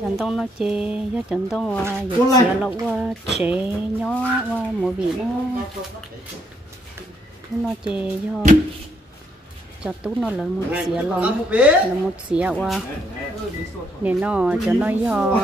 chẳng đông nó chê do chẳng đông và giờ xẻ lộc và chế nhỏ và vị nó nó chê do cho tú nó là một xẻ lon là một xẻ và nên nó cho nó do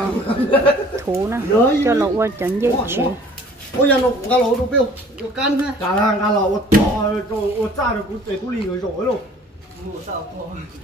thú nó cho lộc và chẳng dễ chế ôi giờ nó cá lẩu nó biểu nó can ha cá hàng cá lẩu tôi tôi tôi ra được cũng để tôi lì rồi rồi luôn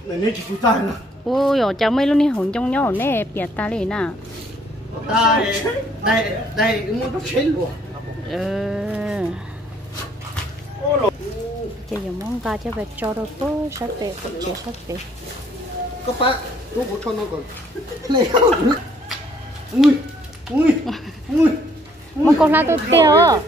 này nên chỉ tôi ra nè ôi yo cháu mấy lúc này hồn trong nhau nè bịa ta lên nè đây đây đây cái món nó chết luôn. Ờ. Chơi giờ món cá cho về cho đâu có sát về cũng chỉ sát về. Có phải tôi có cho nó còn. Này ui ui ui món con lá tôi tiêu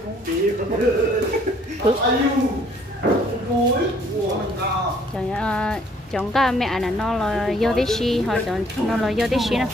chẳng à chọn cái mẹ là nó là do thế gì họ chọn nó là do thế xí nè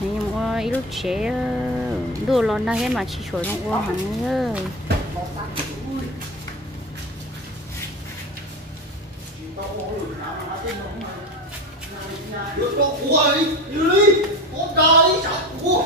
nhưng mà ít lúc trẻ đồ lo na hết mà chỉ chuẩn nó uống hẳn rồi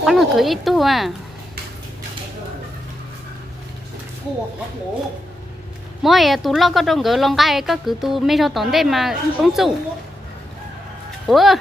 có là cứ ít tu à mỗi tu lo có trong cái lòng cái có cứ tu mấy cho tốn đây mà không chủ ủa?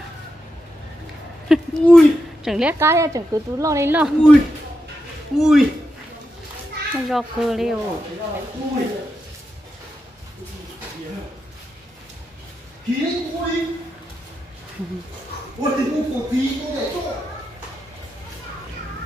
Ui. Chẳng lẽ cái chẳng cứ tu lo lên lo. Ui. Ui. Nó do cơ liêu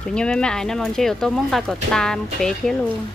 chủ như mấy mẹ ấy nó nói chơi ô tô mong ta có ta phế thế luôn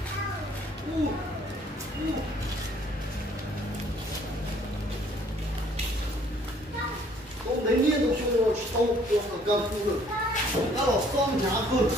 đến nhiên tôi cho nó. Sâu cho nó cầm phụ được nó là con nhà hơn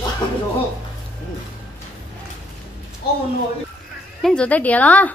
rồi ông nên rồi tay đĩa đó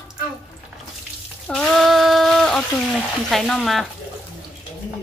ơ ô tôi không thấy nó mà.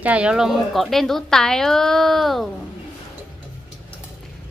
Chả giờ lòng có đen tú tài ơ.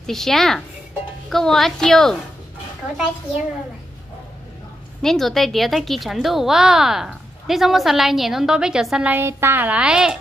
Thì sao có quá chiều có tay kia mà. Nên rồi tay đĩa tay kỳ chắn đủ quá nên xong mà săn lại nhẹ nó đâu bây giờ săn lại ta lại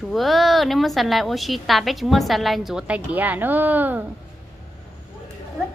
chú ơi nếu mà lại ô xí ta bé chúng mà săn lại rồi tay đĩa nữa. Nè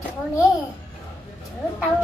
tao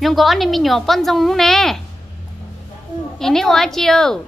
nhưng có anh mình nhỏ con rong nè? Ini quá chiều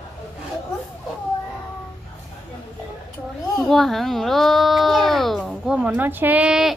qua hằng luôn. Qua một nó chê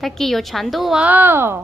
ta kỳ yo chán tu wo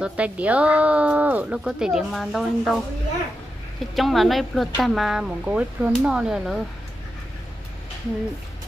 rồi tay điếu. Lúc có tay điếu mà đâu lên đâu thì trong mà nói plot ta mà muốn có plot nó liền lỡ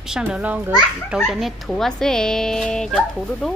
sang nữa lo ngửa trâu cho nên thủ á sữa cho thủ đú đú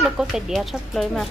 lúc có tay điếu sắp lời mà.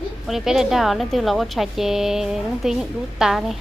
Hôm nay bé đã đào lên từ lỗ trà chè lên từ những đú ta này,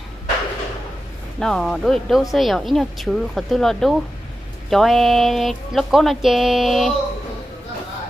nó đôi đôi sữa dầu ít nhau chữ khỏi từ lỗ đú cho lúc có nó chè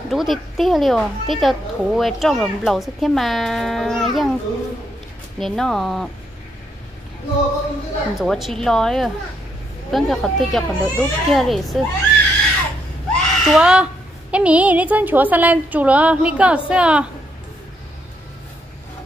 rú thì tí liều à. tí cho thủ e trong một lẩu sức thế mà. Dân. Nên nó rủa chỉ lo ấy à. vẫn cho họ tôi cho còn được đúc kia để sư. Chúa! Em mỹ đi chân chúa sao lên chủ rồi đi có sư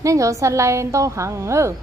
nên cho sao lên đâu hàng nữa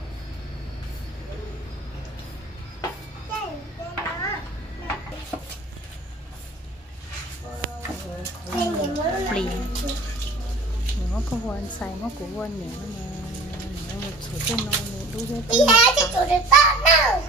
lì nó có quên xài nó cũng quên nhỉ mà một số cái nó đủ cái đi hết thì chỗ được tao nào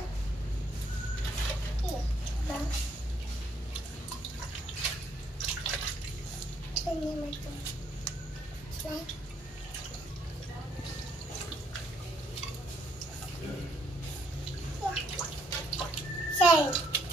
Sai,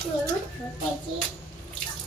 nhớ mất một tay chứ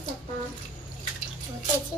Giật vào Một tay chứ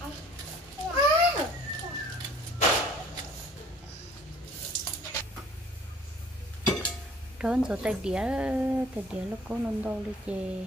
À! Trơn rồi tay đĩa tay đĩa lúc có nôn đâu đi chè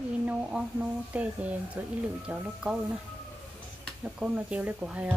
ino o no tê thì rồi ít lự cho lúc có nữa. Lúc có nó chiều lấy của hai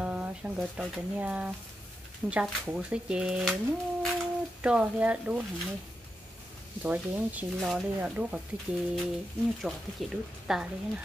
sang gỡ tàu cho nha ra thủ sứ chè nó cho hết đủ hàng đi. Rồi thì chỉ lo đi đủ có thứ chè như trò thứ chè đủ ta đi nè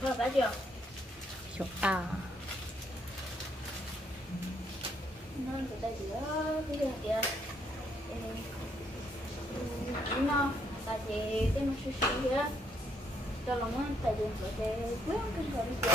phơi bá chưa? xuống à Nó từ đây thì đó, cái đường kìa. Nó, tại vì cái nó suy suy kìa. Cho lòng á, tại vì nó sẽ quyết cái rồi đi kìa.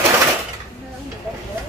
Nó từ đây đó.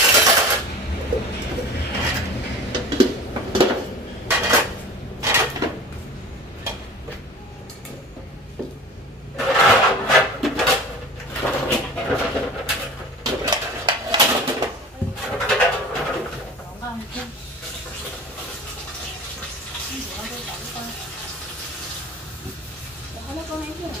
Đó, nó có mấy cái này.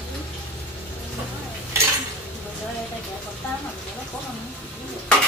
Rồi đây, đây, để còn tám mà để nó có mà nó chỉ biết được.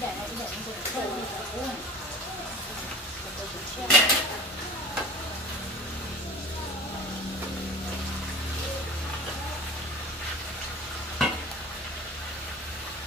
Để nó để nó để nó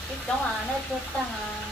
cái chỗ nó chưa tăng à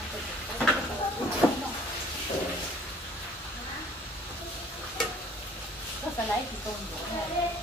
nó sẽ lấy thì tồn đủ này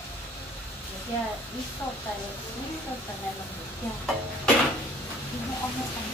được chưa ít sốt tại ít sốt tại này là được chưa thì nó ông nó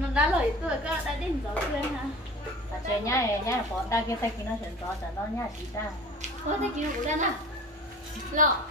là đã tuổi có đã đến rồi chưa hả à chơi nhá nhá có ta cái ta kia nó chuyển gió chẳng nó nhá chỉ ta có thể kêu của lên à lọ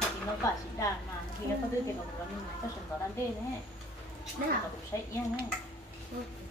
thì nó phải chỉ ta mà vì nó có thứ tiền của nó nhưng có chuyển gió đang đi đấy đấy à cũng sẽ đấy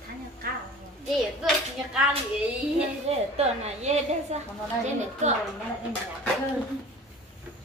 tháng nhà cao để, tôi chỉ cao gì tôi là đấy sao còn nó đang để để cười cỡ để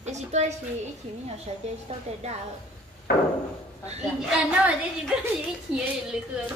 chỉ tôi chỉ ít chỉ mình nhỏ sợ để tôi để đào Dạ. nó là để chỉ tôi chỉ ít chỉ cười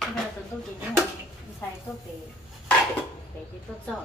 bây giờ tụi tôi chỉ như là xài tôi về về thì tôi sợ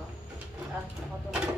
à họ tôi nói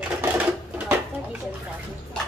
nó có gì sẽ trả tôi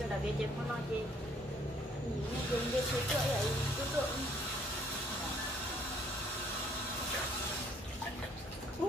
cho là biết em có nói gì dùng để chơi chơi vậy tôi tôi Ui,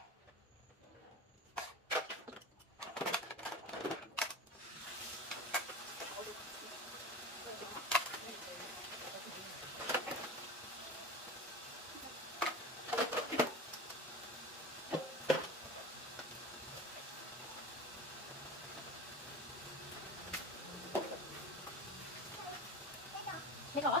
thế rõ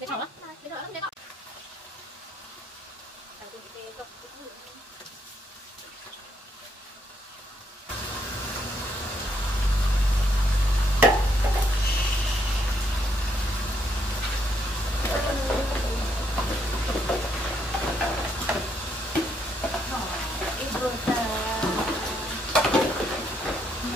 thế rõ lắm thế rõ lắm thế rõ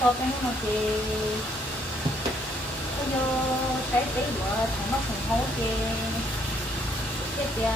không cái mà thì cái nhỏ cái tí mà thằng nó không hố cái tiền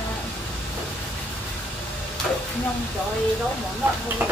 nhông trời đó món đó thôi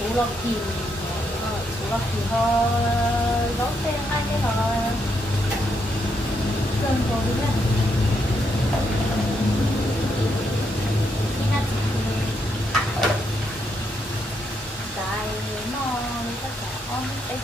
số lượng thì số lượng thì họ đó tên ai cái là cần rồi đấy tại nó cả con cái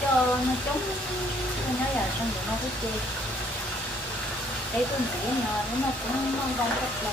cho nó trúng tôi nhớ giờ xong rồi nó cứ chơi. Cái tôi nghĩ nếu nó cũng không không cách đâu.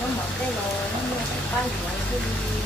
Nó một cái rồi nó mua cái ba rồi cái đi.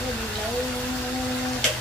Cái đi lấy.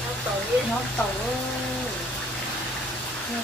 Nó tàu nó tàu từ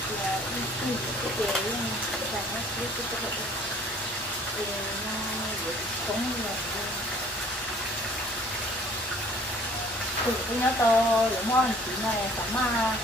cái nó to lỗ mòn chỉ này sắm mà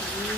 chỉ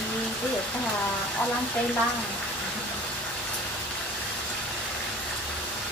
cái được là online tây lan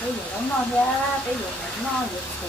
cái gì đó ngon ra cái gì nó ngon gì phụ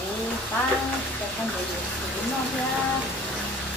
ta cái con gì gì phụ ngon ra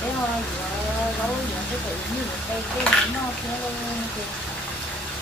cái hoa giờ đâu cái tự như một cây cái nó ngon luôn thì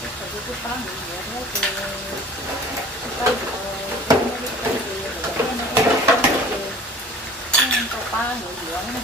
cái tự cái bán gì vậy đó thì cái cây rồi cái cây gì rồi cái nó cái gì cái có ba người dưỡng này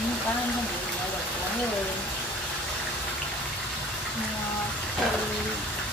những cái nó bị nhỏ giọt của người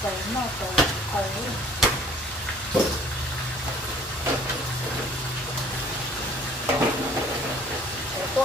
cây nó tổ khổ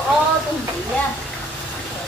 ô tôi nghĩ á,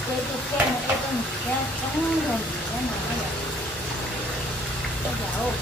quê tôi khen một cái tôi nghĩ ra rồi cái dạo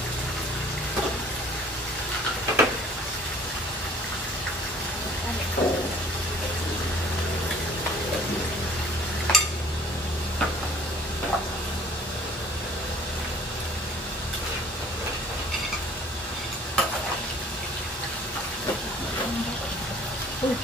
Rồi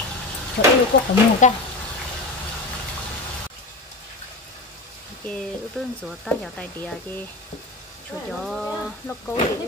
yêu có phải mua cái cái ước tương số ta vào tại địa cái chủ cho nó cố thì cái ước cái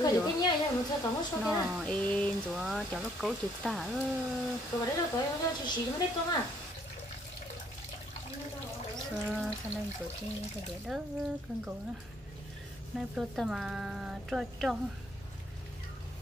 rồi cái nhá nhá mình cho tổng số tiền nó em chúa cho nó cố chữ ta ơ rồi đấy rồi tôi cho nó đấy tôi mà sơ sang đây của chị cái địa đó con cổ nó nơi pro ta mà cho cho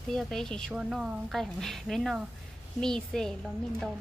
thì giờ bé chỉ chua nó cái hàng bé nó mi xe nó min đâu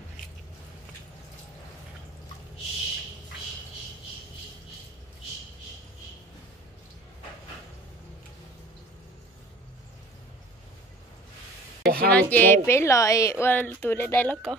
chị nói chị bé lời qua tụi đây đây nó có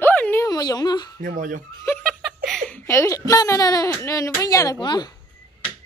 ủa nếu mà dùng không nhưng mà dùng. Nó nó nó nó nó với gia là của nó.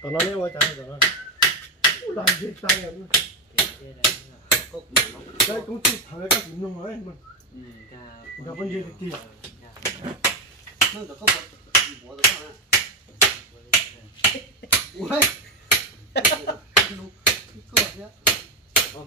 Tao nói nếu mà chẳng rồi làm gì tay rồi cái cũng chỉ thằng cái cũng dùng rồi mà. Gặp vấn đề thì nó có một một được không ui có gì á ờ con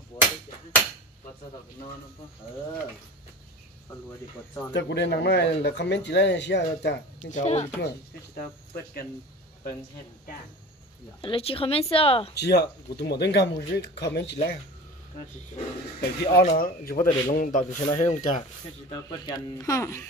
quạt sao đọc non nó có ờ. Con lúa thì quạt son là comment chỉ đây à, ôi dạ. chưa cái ta bớt cần bằng hẹn cả là chỉ comment sao chị ạ của tôi một đơn cảm một cái comment chỉ đây cái gì on à? nó chỉ có thể để long đào cho nó hết không chả? Cái gì ta bớt cần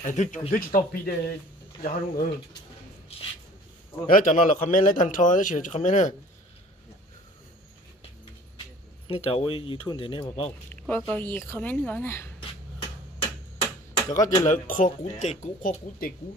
cái đứa cái đứa chỉ tao pi để giờ không? Ừ Thế cho nó là comment lấy thằng cho chứ chỉ comment ha nó cháu ơi gì thun thế này mà bao qua cầu gì comment gọi nè cho có chơi lợi kho cú chạy cú kho cú chạy cú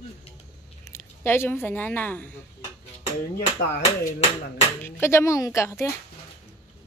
chơi chúng phải nhanh nè nhiêu tà hết lên lằng cái chấm mông cả thế.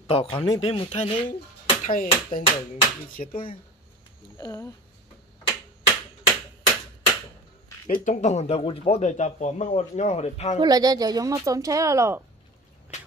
Tỏ còn nên thế một thay đấy thay tên đầu gì chết tôi ờ ừ. cái trong tuần đầu của chị bố đời chạp bỏ mang ọt nhỏ để phang. Cô lại cho giống nó tốn thế là lọ.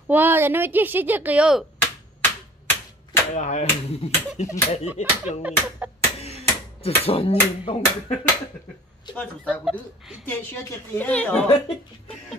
Wow, giờ nó chết chết kìa. này trong chỉ cho nhìn đông cho chủ tài của đứa ít tiền xe tiền tiền rồi.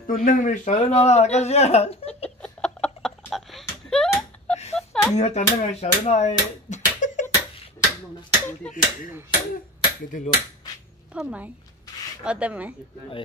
Tôi nâng mình sợ nó là cái gì nhiều chẳng nâng mình sợ nó ấy đi đi luôn. Phá mày. Ở đây mày.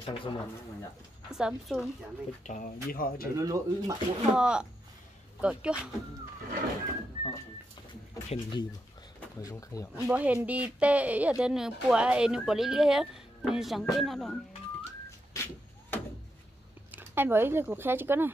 Sang số mà Samsung trời เห็นดีบ่คอยลงขยับบ่เห็นดีเตะอย่าเตะหนูปัวเอหนูปัวเรื่อยๆหนูสังเกตนะดองไอ้บ่อีกเลยกูแค่จิกันนะ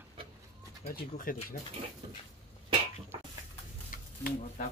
แล้วจิกูแค่ตัวจิกัน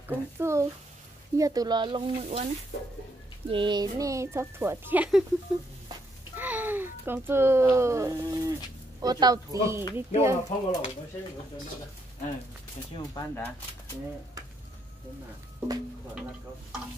กูสู้อย่าตัวรอลงมือวะนะเย่นี่สักถั่วเที่ยงกูสู้โอเตาจีนี่เดียว Ừ, cho chú bán đã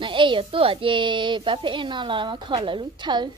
này ấy ở tuổi thì bà phải nó là mà khỏi lại lúc chơi.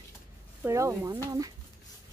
Với đâu mà nó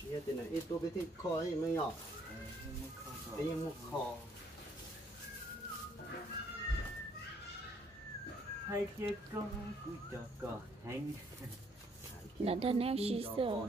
Chia tiền này ít biết thì kho ấy mới nhỏ. Nhưng một kho hai kia con cứ cho cò hành là thân em xí sợ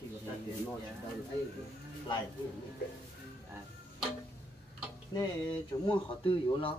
khi người ta tiền nó chỉ đây ấy lại nè chú mua họ tư yếu lo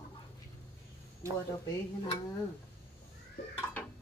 mua cho bé thế nào nữa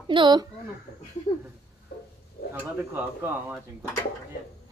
có nó à có tôi khó cò hoa chừng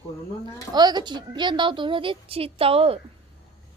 cũng nó na ôi cái chị dân đâu tụi nó đi chị tàu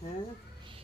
hả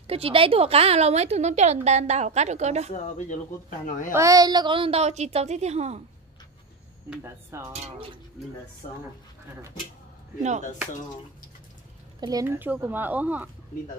cái chị đây thuộc cá là mấy tụi nó cho đàn đào cá được cơ đó bây giờ nó có ta nói ôi là con đâu chị tàu thế thì hả nên đã so mình đã Nó. mình xong cái lên chua của mà ô hả mình đã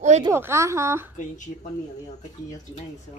ôi thuộc cá hả? cái chi con nè liền cái chi gì này sao?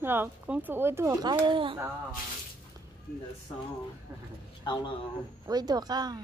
Rồi con tụi ôi thuộc cá đấy là ôi thuộc cá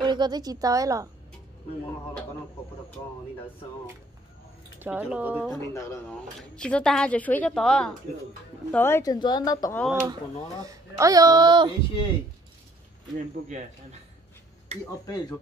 ôi có có mình đã xong trời nó chị tao ta cho suối cho to tối trên chỗ nó to ôi yo đi rồi.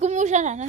Cũng mua sao này nó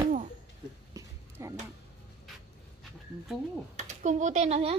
cung vu tên là nhá.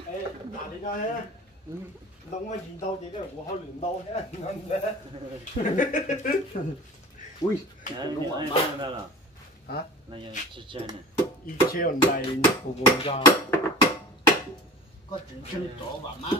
Đông anh gì đâu thì cái hồ họ luyện đâu thế. Ui. Đúng rồi mà đây là hả? Này chơi chơi này. Ít chơi này cũng cũng ra có chuyện chân tổ và má.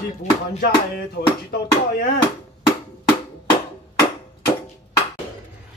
Chị phụ phản ra thôi chỉ đâu thôi á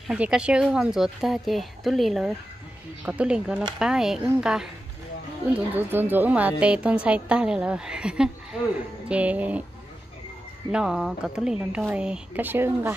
anh chị có chơi hòn ruột ta chị tú lì rồi có tu linh có lo ba ấy, ưng cả ưng rốn rốn rốn rốn mà tê tôn say ta rồi là chị nó có tu linh làm rồi, các sư ưng cả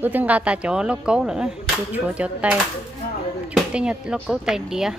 ư tiếng gà ta cho lo cố nữa chị chúa cho tay. Chúa tay nhật lo cố tay đĩa.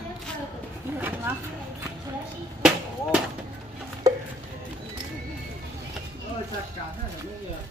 Hãy subscribe cho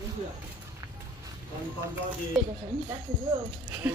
kênh Ghiền Mì Gõ Để không bỏ lỡ những video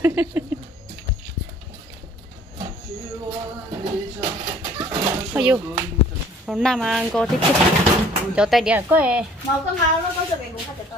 hấp dẫn có ấy màu có màu nó có cho cái cũng phải được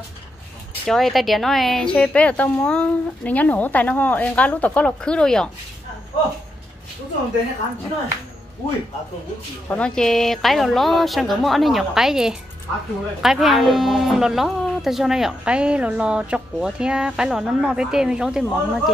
Cho ấy tay đĩa nó ấy Chơi bé ở tao mua Nếu nhắn nổ tay nó ho. Em gái lúc tao có lọc khứ tiền rồi. Ui, Còn nó chê cái lò ló Sang cửa mua anh ấy nhọc cái gì cái phèn lò ló Tại sao nó nhọc cái lò lò chọc của thì Cái lò nó nó bé tê Mình giống tê mỏng nó chê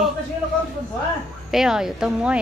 cái gì nó có. Bé ở tao mua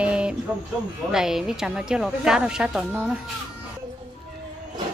để vì chẳng nó chưa lọt cá đâu, sát tổn nó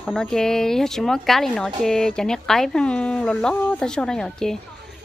còn nó chơi chỉ mỗi cá thì nó chơi chẳng hết cái phăng lò ló tới cho này nhỏ chơi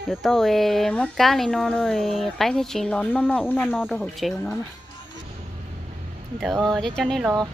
giờ tôi ờ, mỗi cá thì nó rồi cái thì chỉ lò nó nó uống nó nó đâu hậu chiều nó mà. Đỡ cho cho nên là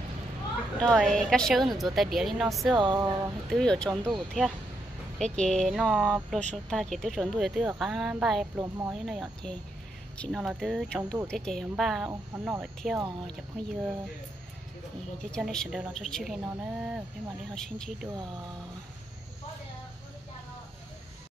rồi, các sấu nữa rồi tại địa thì nó sữa tứ ở trong đủ thế à. cái chị nó pro số ta chỉ tứ trong đủ tứ ở cả bài pro mò thế nó nhỏ chị chị nó là từ trong tủ thế chị ông ba, ông nó lại theo chụp không dưa thì cho cho nên sửa đồ là cho chị nó nữa. Cái mà đi học sinh chỉ đùa.